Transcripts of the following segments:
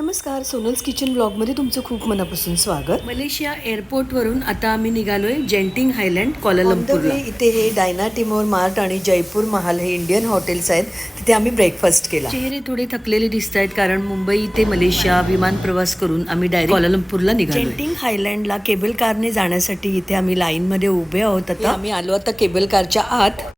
नमस्कार सोनल्स किचन ब्लॉगमध्ये तुमचं खूप मनापासून स्वागत. मलेशिया एअरपोर्टवरून आता आम्ही निघालोय जेंटिंग हायलँड way इथे हे डायना टिमोर मार्ट आणि जयपूर महाल हे इंडियन हॉटेल्स आहेत. तिथे आम्ही ब्रेकफास्ट केला. चेहरे थोडे थकलेले दिसत आहेत कारण मुंबई ते मलेशिया विमान प्रवास करून आम्ही डायरेक्ट कोलालंपूरला निघालो जेंटिंग हायलँडला केबल कारने जाण्यासाठी इथे आम्ही लाईनमध्ये उभे आहोत. आता आम्ही आलो आता केबल कारच्या आत.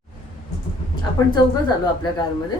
आपण चौघच आलो आपल्या कारमध्ये.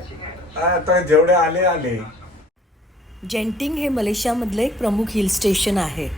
आता जेवढे आले आले. जेंटिंग हे मलेशियामधलं एक प्रमुख हिल स्टेशन आहे.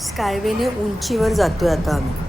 स्कायवेने उंचीवर जातोय आता आम्ही.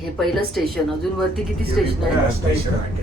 हे पहिलं स्टेशन अजून वरती किती स्टेशन आहे?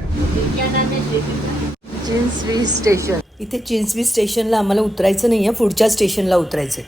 चिन्सवी स्टेशन इथे चिंचवी स्टेशनला आम्हाला उतरायचं नाही आहे पुढच्या स्टेशनला उतरायचं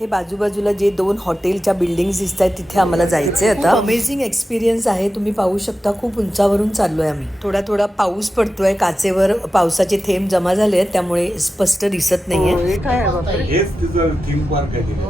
हे बाजूबाजूला जे दोन हॉटेलच्या बिल्डिंग्स दिसत आहेत तिथे आम्हाला जायचं आहे आता. अमेझिंग एक्सपिरियन्स आहे. तुम्ही पाहू शकता खूप उंचावरून चाललोय आम्ही. थोडा थोडा पाऊस पडतोय काचेवर पावसाचे थेंब जमा झाले आहेत त्यामुळे स्पष्ट दिसत नाहीये. हे आहे आहे तिथे.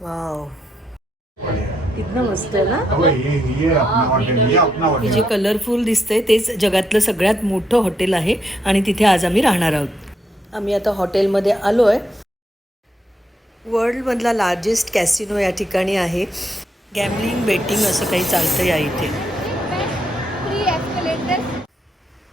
वाव. कितना मस्त आहे ना? अब ये ये अपना हॉटेल ये अपना हे जे कलरफुल दिसतंय तेच जगातलं सगळ्यात मोठं हॉटेल आहे आणि तिथे आज आम्ही राहणार आहोत. आम्ही आता हॉटेलमध्ये आलो आहे वर्ल्डमधला लार्जेस्ट कॅसिनो या ठिकाणी आहे. गॅमलिंग बेटिंग असं काही चालतं या इथे.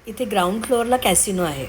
इथे ग्राउंड फ्लोअरला कॅसिनो आहे.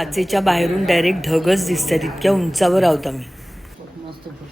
काचेच्या बाहेरून डायरेक्ट ढगच दिसत आहेत इतक्या उंचावर आहोत आम्ही.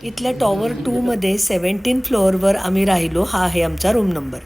इथल्या टॉवर टूमध्ये सेवन्टीन फ्लोअरवर आम्ही राहिलो. हा आहे आमचा रूम नंबर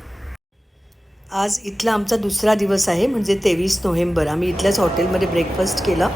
आज इथला आमचा दुसरा दिवस आहे म्हणजे तेवीस नोव्हेंबर. आम्ही इथल्याच हॉटेलमध्ये ब्रेकफास्ट केला.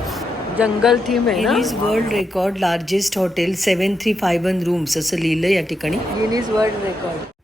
जंगल थीम आहे ना? Guinness world record largest hotel seven three five one rooms असं लिहिलं या ठिकाणी. गिनीज वर्ल्ड रेकॉर्ड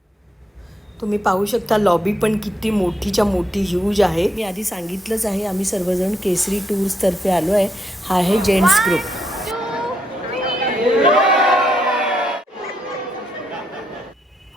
तुम्ही पाहू शकता लॉबी पण किती मोठीच्या मोठी ह्यूज आहे. मी आधी सांगितलंच आहे आम्ही सर्वजण केसरी टूर्सतर्फे आलो आहे. हा आहे जेंट्स ग्रुप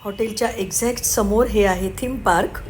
हॉटेलच्या एक्झॅक्ट समोर हे आहे थीम पार्क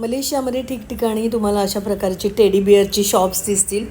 मलेशियामध्ये ठिकठिकाणी तुम्हाला अशा प्रकारचे टेडी बिअरची शॉप्स दिसतील.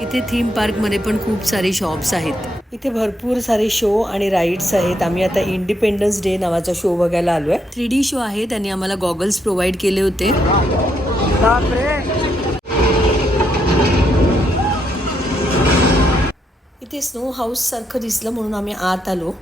इथे थीम पार्कमध्ये पण खूप सारे शॉप्स आहेत. इथे भरपूर सारे शो आणि राईड्स आहेत. आम्ही आता इंडिपेंडन्स डे नावाचा शो बघायला आलो आहे थ्री डी शो आहे. त्यांनी आम्हाला गॉगल्स प्रोव्हाइड केले होते. इथे स्नो हाऊस सारखं दिसलं म्हणून आम्ही आत आलो.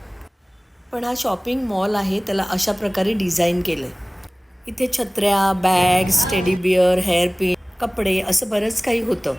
पण हा शॉपिंग मॉल आहे. त्याला अशा प्रकारे डिझाईन केलं इथे छत्र्या bags teddy bear hair pin कपडे असं बरंच काही होतं.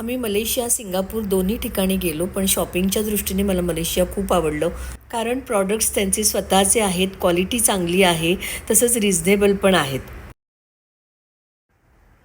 आम्ही मलेशिया सिंगापूर दोन्ही ठिकाणी गेलो पण शॉपिंगच्या दृष्टीने मला मलेशिया खूप आवडलं. कारण प्रॉडक्ट्स त्यांचे स्वतःचे आहेत क्वालिटी चांगली आहे तसंच रिझनेबल पण आहेत.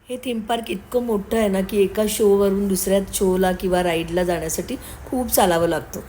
हे थीम पार्क इतकं मोठं आहे ना की एका शोवरून दुसऱ्या शोला किंवा राईडला जाण्यासाठी खूप चालावं लागतं.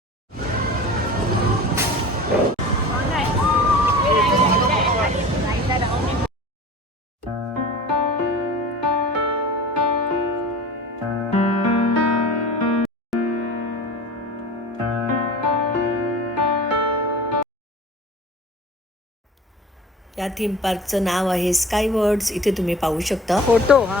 या थीम पार्कचं नाव आहे स्काय वर्ड्स इथे तुम्ही पाहू शकता. फोटो हा.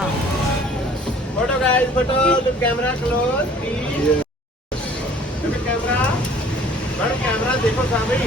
देखो सामने.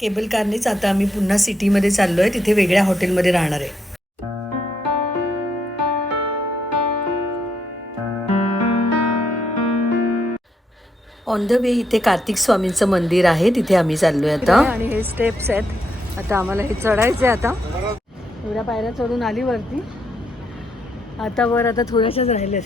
केबल कारनेच आता आम्ही पुन्हा सिटीमध्ये चाललो आहे तिथे वेगळ्या हॉटेलमध्ये राहणार आहे. ऑन द वे इथे कार्तिक स्वामींचं मंदिर आहे. तिथे आम्ही चाललोय आता. आणि हे स्टेप्स आहेत. आता आम्हाला हे चढायचे आता. एवढ्या पायऱ्या चढून आली वरती. आता वर आता थोड्याशाच राहिल्यात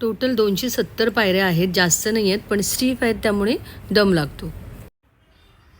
टोटल दोनशे सत्तर पायऱ्या आहेत जास्त नाही आहेत पण स्टीफ आहेत त्यामुळे दम लागतो.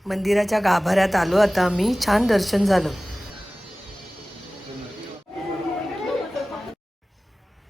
मंदिराच्या गाभाऱ्यात आलो आता आम्ही छान दर्शन झालं.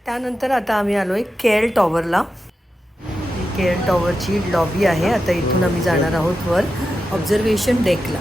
त्यानंतर आता आम्ही आलो आहे केअर टॉवरला. के केअर टॉवरची लॉबी आहे. आता इथून आम्ही जाणार आहोत वर ऑब्झर्वेशन डेकला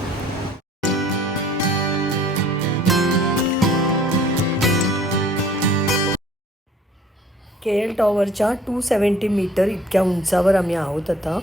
केएल टॉवरच्या टू सेवन्टी मीटर इतक्या उंचावर आम्ही आहोत आता.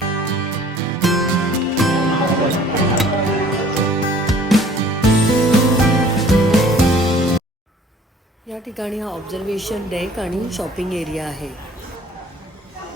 या ठिकाणी हा ऑब्झर्वेशन डेक आणि शॉपिंग एरिया आहे.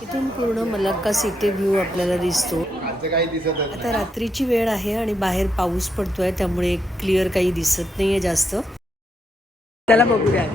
इथून पूर्ण मलक्का सिटी व्ह्यू आपल्याला दिसतो. आता रात्रीची वेळ आहे आणि बाहेर पाऊस पडतोय त्यामुळे क्लिअर काही दिसत नाहीये जास्त. त्याला बघू द्या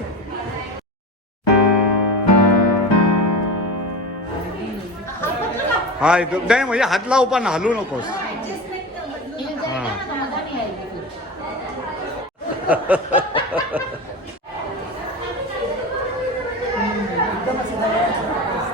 हा इथं नाही म्हणजे हात लाव पण हलू नकोस.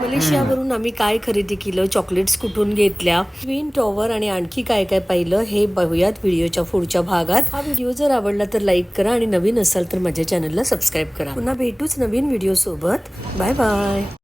मलेशियावरून आम्ही काय खरेदी केलं चॉकलेट्स कुठून घेतल्या? ट्विन टॉवर आणि आणखी काय काय पाहिलं हे बघूयात व्हिडिओच्या पुढच्या भागात. हा व्हिडिओ जर आवडला तर लाईक करा आणि नवीन असाल तर माझ्या चॅनलला सबस्क्राईब करा. पुन्हा भेटूच नवीन व्हिडिओ सोबत. Bye bye